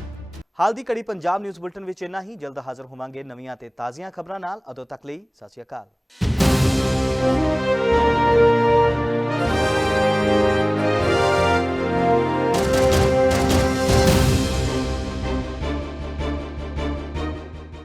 ਹਾਲ ਦੀ ਕੜੀ ਪੰਜਾਬ ਨਿਊਜ਼ ਬੁਲਟਨ ਵਿੱਚ ਇੰਨਾ ਹੀ। ਜਲਦ ਹਾਜ਼ਰ ਹੋਵਾਂਗੇ ਨਵੀਆਂ ਤੇ ਤਾਜ਼ੀਆਂ ਖਬਰਾਂ ਨਾਲ। ਅਦੋਂ ਤੱਕ ਲਈ ਸਤਿ ਸ਼੍ਰੀ ਅਕਾਲ।